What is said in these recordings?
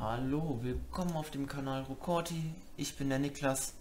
Hallo, willkommen auf dem Kanal Rokorti. Ich bin der Niklas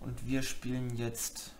und wir spielen jetzt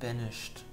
Banished.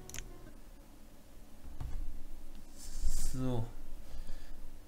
So.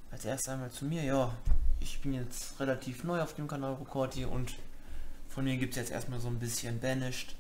Als erstes einmal zu mir, ja. Ich bin jetzt relativ neu auf dem Kanal Rokorti und von mir gibt es jetzt erstmal so ein bisschen Banished.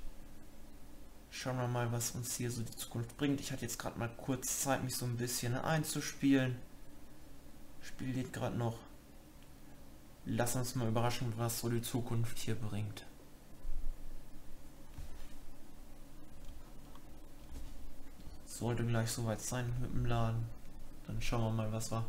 Schauen wir mal, was uns hier so die Zukunft bringt. Ich hatte jetzt gerade mal kurz Zeit, mich so ein bisschen einzuspielen. Spiel geht gerade noch. Lass uns mal überraschen, was so die Zukunft hier bringt. Sollte gleich soweit sein mit dem Laden. Dann schauen wir mal, was wir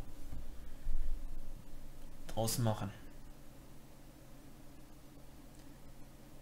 draus machen.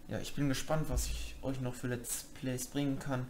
Ja, ich bin gespannt, was ich euch noch für Let's Plays bringen kann.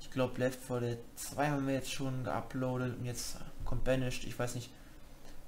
Ich glaube, Left 4 Dead 2 haben wir jetzt schon geuploadet und jetzt kommt Banished. Ich weiß nicht,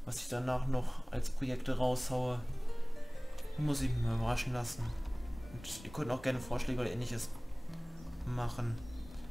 was ich danach noch als Projekte raushaue, muss ich mal überraschen lassen. Und ihr könnt auch gerne Vorschläge oder ähnliches machen.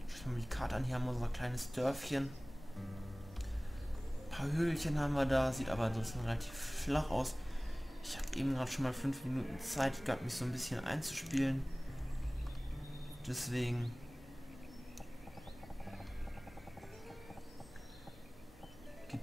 Schauen wir die Karte an. Hier haben wir unser kleines Dörfchen. Ein paar Höhlchen haben wir da. Sieht aber ansonsten relativ flach aus. Ich habe eben gerade schon mal fünf Minuten Zeit gehabt, mich so ein bisschen einzuspielen. Deswegen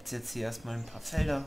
es jetzt hier erstmal ein paar Felder,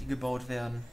die gebaut werden.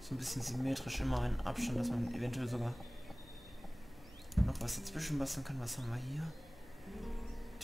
So ein bisschen symmetrisch immer einen Abstand, dass man eventuell sogar noch was dazwischen basteln kann. Was haben wir hier?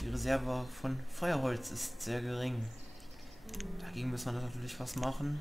Die Reserve von Feuerholz ist sehr gering. Dagegen müssen wir natürlich was machen.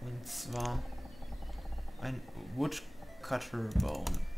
Und zwar ein Woodcutter bauen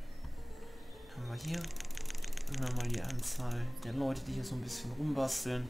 haben wir hier mal die Anzahl der Leute, die hier so ein bisschen rumbasteln.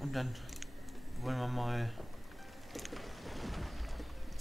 Und dann wollen wir mal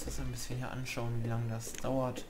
das ein bisschen hier anschauen, wie lange das dauert.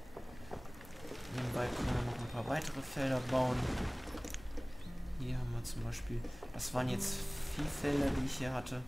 Nebenbei können wir noch ein paar weitere Felder bauen. Hier haben wir zum Beispiel, das waren jetzt vier Felder, die ich hier hatte.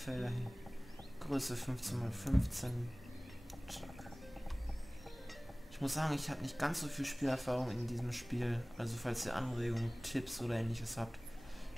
Felder hin. Größe 15 x 15. Ich muss sagen, ich habe nicht ganz so viel Spielerfahrung in diesem Spiel. Also falls ihr Anregungen, Tipps oder ähnliches habt,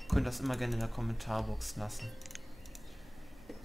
könnt das immer gerne in der Kommentarbox lassen.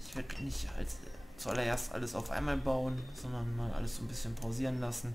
Ich werde nicht als zuallererst alles auf einmal bauen, sondern mal alles so ein bisschen pausieren lassen.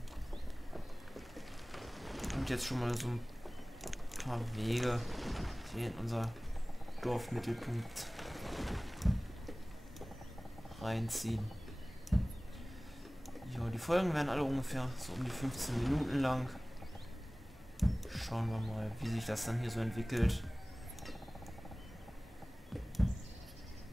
Und jetzt schon mal so ein paar Wege hier in unser Dorfmittelpunkt reinziehen. Ja, die Folgen werden alle ungefähr so um die 15 Minuten lang. Schauen wir mal, wie sich das dann hier so entwickelt.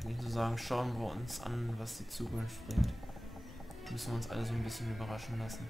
Kann ich so sagen, schauen wir uns an, was die Zukunft bringt. Müssen wir uns alle so ein bisschen überraschen lassen.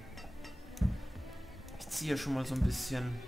Ich ziehe schon mal so ein bisschen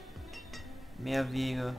mehr Wege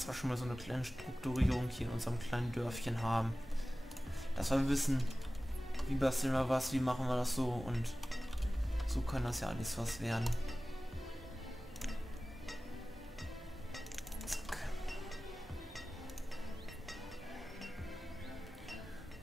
dass wir schon mal so eine kleine Strukturierung hier in unserem kleinen Dörfchen haben. Dass wir wissen, wie basteln wir was, wie machen wir das so und so kann das ja alles was werden.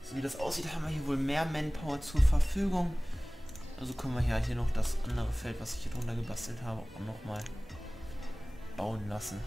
So wie das aussieht, haben wir hier wohl mehr Manpower zur Verfügung. Also können wir ja hier noch das andere Feld, was ich hier drunter gebastelt habe, auch noch mal bauen lassen.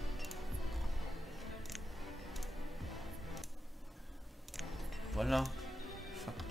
Voila.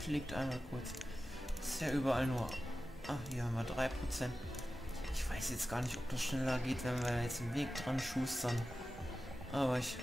Verklickt einmal kurz. ist ja überall nur... Ach, hier haben wir 3%. Ich weiß jetzt gar nicht, ob das schneller geht, wenn wir jetzt im Weg dran schustern. Aber ich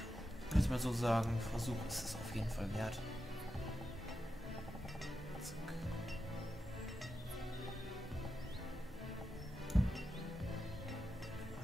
würde mal so sagen, Versuch ist es auf jeden Fall wert.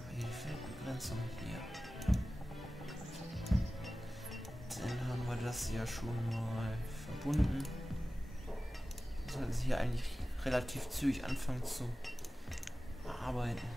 Hier die Feldbegrenzung hier. wir das ja schon mal verbunden. Sollten sie hier eigentlich relativ zügig anfangen zu arbeiten.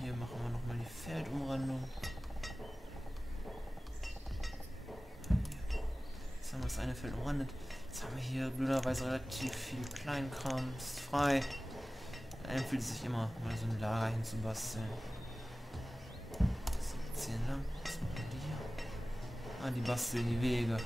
Hier machen wir noch mal die Feldumrandung. Jetzt haben wir das eine Feld umrandet. Jetzt haben wir hier blöderweise relativ viel Kleinkram. Ist frei. Da empfiehlt es sich immer, mal so ein Lager hinzubasteln. hier lang? Was machen die hier? Ah, die basteln die Wege.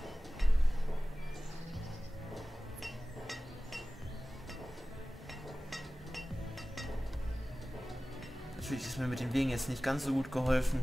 Natürlich ist mir mit den Wegen jetzt nicht ganz so gut geholfen.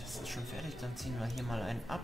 Das ist schon fertig, dann ziehen wir hier mal einen ab.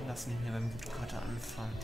Und lassen ihn hier beim Woodcutter anfangen.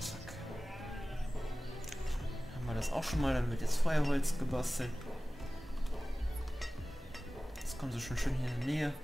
Zack. Haben wir das auch schon mal, dann wird jetzt Feuerholz gebastelt. Jetzt kommen sie schon schön hier in der Nähe.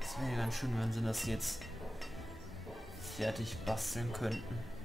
Es wäre ganz schön, wenn sie das jetzt fertig basteln könnten.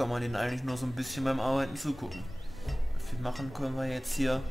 Kann man den eigentlich nur so ein bisschen beim Arbeiten zugucken. Viel machen können wir jetzt hier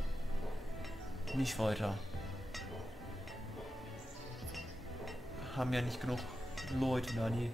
nicht weiter. Haben ja nicht genug Leute da, die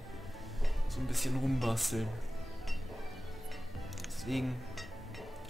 so ein bisschen rumbasteln. Deswegen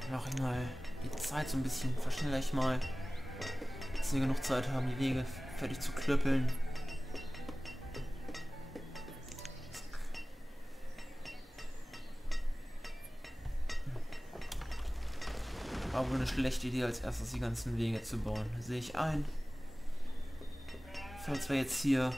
mache ich mal die Zeit so ein bisschen, verschnelle ich mal, dass wir genug Zeit haben, die Wege fertig zu klöppeln. Wohl eine schlechte Idee, als erstes die ganzen Wege zu bauen. Sehe ich ein. Falls wir jetzt hier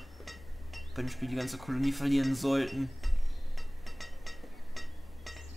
bei dem Spiel die ganze Kolonie verlieren sollten,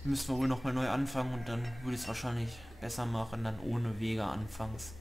müssen wir wohl nochmal neu anfangen und dann würde ich es wahrscheinlich besser machen, dann ohne Wege anfangs.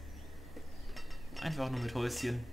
Einfach nur mit Häuschen.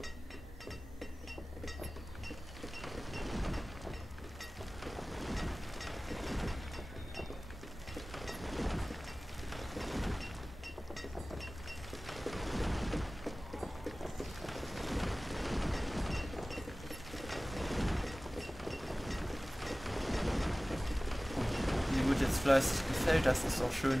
Fleißig gefällt, das ist auch schön.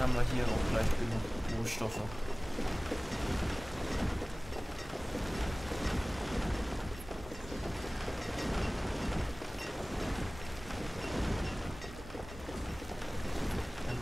Haben wir hier auch gleich genug Rohstoffe.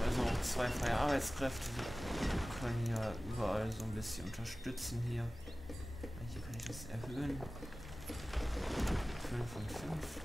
Also zwei freie Arbeitskräfte, die können ja überall so ein bisschen unterstützen hier. Hier kann ich das erhöhen. 5 und 5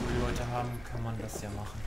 so viele Leute haben, kann man das ja machen.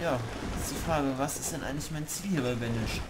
Ja, ist die Frage, was ist denn eigentlich mein Ziel hier bei Banish?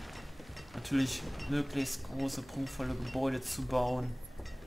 Natürlich möglichst große, prunkvolle Gebäude zu bauen,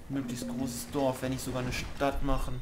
möglichst großes Dorf, wenn nicht sogar eine Stadt machen.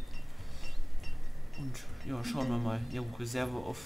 Und ja, schauen wir mal. Die Reserve auf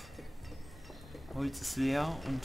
Holz ist leer und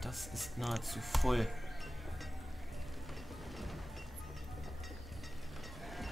das ist nahezu voll.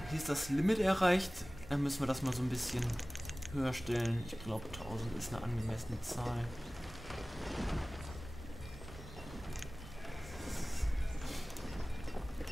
Hier ist das Limit erreicht. Dann müssen wir das mal so ein bisschen höher stellen. Ich glaube 1000 ist eine angemessene Zahl.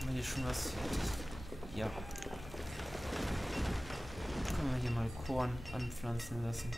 Wir hier schon was? Ja können wir hier mal Korn anpflanzen lassen.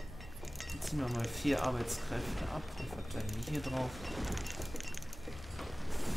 Jetzt ziehen wir mal vier Arbeitskräfte ab und verteilen die hier drauf.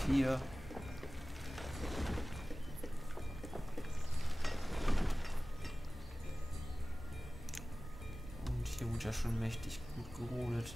Vier. Und hier wurde ja schon mächtig gut gerodet.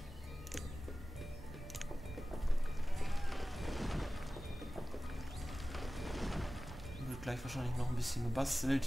Wird gleich wahrscheinlich noch ein bisschen gebastelt.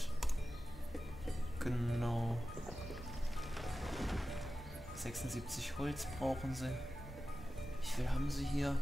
Genau. 76 Holz brauchen sie. Wie viel haben sie hier?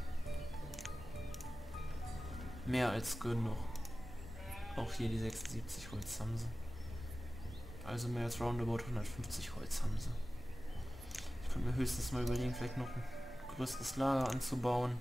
Mehr als genug. Auch hier die 76 Holz haben sie. Also mehr als roundabout 150 Holz haben sie. Ich könnte mir höchstens mal überlegen, vielleicht noch ein größeres Lager anzubauen.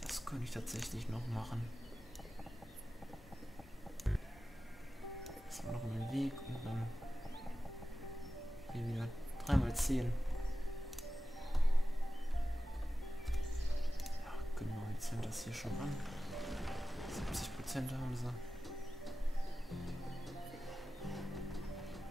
Das könnte ich tatsächlich noch machen. Noch einen Weg und dann hier wieder 3 mal 10. Ja, genau, Prozent das hier schon an. 70 Prozent haben sie.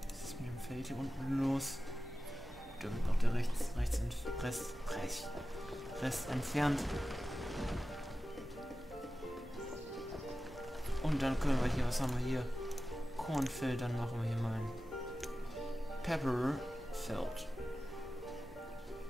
Was ist mit dem Feld hier unten los? Da wird noch der rechts, rechts Rest, Rest, Rest entfernt. Und dann können wir hier, was haben wir hier? Kornfeld, dann machen wir hier mal ein Pepperfeld.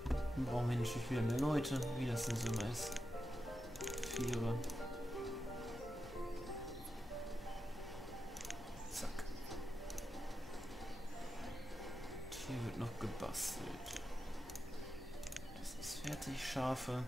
Dann brauchen wir natürlich wieder mehr Leute, wie das denn so immer ist. Viere. Zack. Und hier wird noch gebastelt. Das ist fertig, Schafe.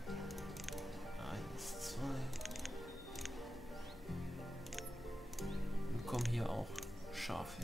Eins, zwei. Schafe.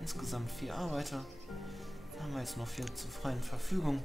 Insgesamt vier Arbeiter. Dann haben wir jetzt noch vier zur freien Verfügung.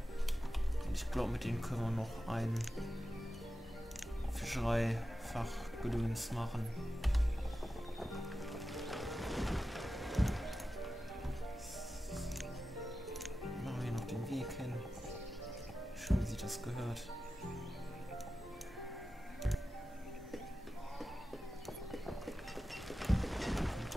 Und ich glaube, mit denen können wir noch ein Fischereifachgedöns. Machen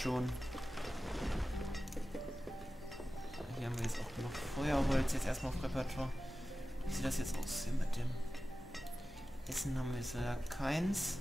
schon. Hier haben wir jetzt auch noch Feuerholz jetzt erstmal auf Repertoire. Wie sieht das jetzt aus hier mit dem Essen haben wir jetzt leider keins.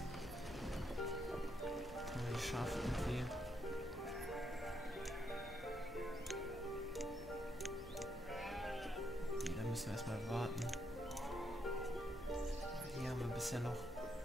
Haben wir die Schafe irgendwie. Nee, da müssen wir erstmal warten. Hier haben wir bisher noch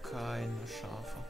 keine Schafe.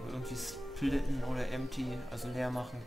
Aber irgendwie splitten oder empty, also leer machen.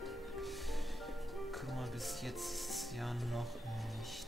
Können wir bis jetzt ja noch nicht.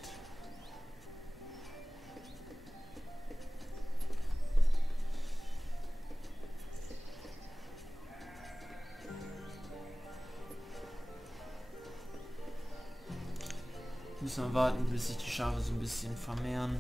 Müssen wir warten, bis sich die Schafe so ein bisschen vermehren.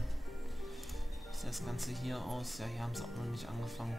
Sieht das Ganze hier aus? Ja, hier haben sie auch noch nicht angefangen.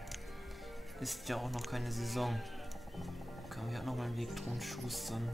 Ist ja auch noch keine Saison. Kann wir noch mal einen Weg drum schustern.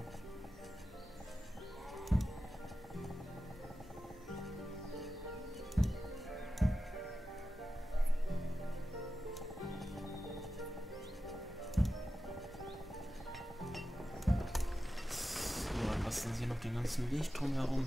Hier den ganzen Weg drumherum.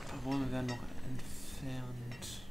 Ein paar Bäume werden noch entfernt.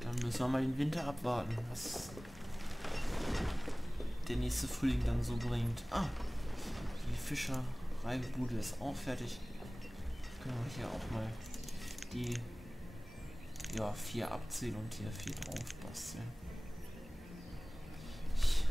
Dann müssen wir mal den Winter abwarten, was der nächste Frühling dann so bringt. Ah, die Fischereibude ist auch fertig. Können wir hier auch mal die ja, vier abzählen und hier vier drauf basteln. Ich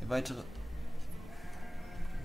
erweitere,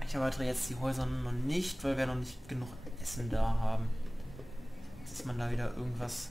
ich erweitere jetzt die Häuser noch nicht, weil wir noch nicht genug Essen da haben. Dass man da wieder irgendwas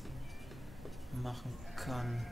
machen kann.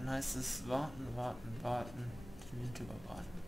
Dann heißt es warten, warten, warten, den Wind überwarten.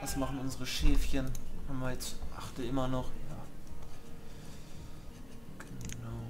Was machen unsere Schäfchen? Haben wir jetzt achte immer noch. Ja. Genau.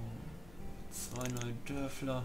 Zwei neue Dörfler.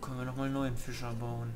Können wir noch mal einen neuen Fischer bauen.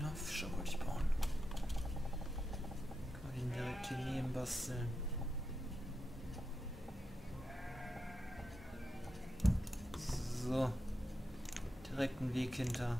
Na, Fischer wollte ich bauen. Kann man den direkt hier neben basteln. So. Direkt einen Weg hinter.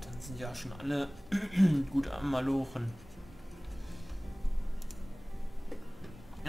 Dann sind ja schon alle gut am Malochen.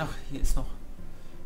Ach, hier ist noch,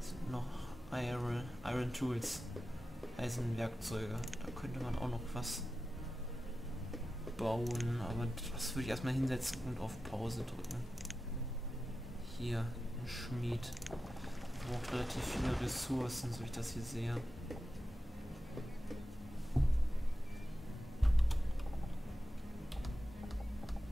sind noch Iron, Iron Tools, Eisenwerkzeuge. Da könnte man auch noch was bauen, aber das würde ich erstmal hinsetzen und auf Pause drücken. Hier, ein Schmied. braucht relativ viele Ressourcen, so ich das hier sehe.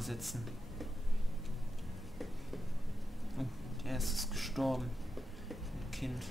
So vorsetzen. Oh, der ist gestorben. Ein Kind.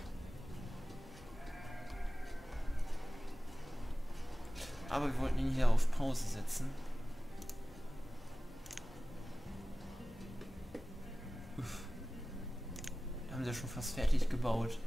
Aber wir wollten ihn hier auf Pause setzen. Uff. Wir haben sie ja schon fast fertig gebaut.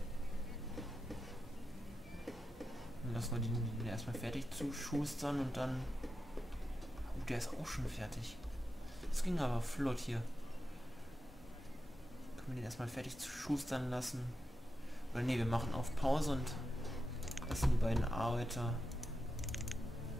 Dann lassen wir den erstmal fertig zu schustern und dann... Oh, der ist auch schon fertig. Das ging aber flott hier. Können wir den erstmal fertig zu schustern lassen. Oder nee, wir machen auf Pause und lassen die beiden Arbeiter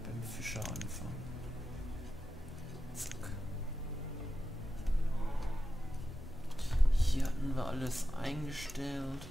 beim Fischer anfangen. Zack. Hier hatten wir alles eingestellt.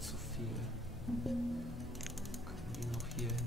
Zu viel. Können die noch hier hin?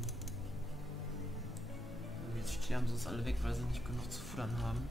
Jetzt sterben sie uns alle weg, weil sie nicht genug zu futtern haben.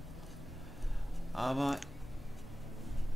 Aber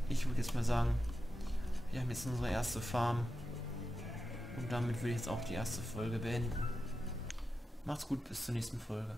ich würde jetzt mal sagen, wir haben jetzt unsere erste Farm. Und damit würde ich jetzt auch die erste Folge beenden. Macht's gut, bis zur nächsten Folge.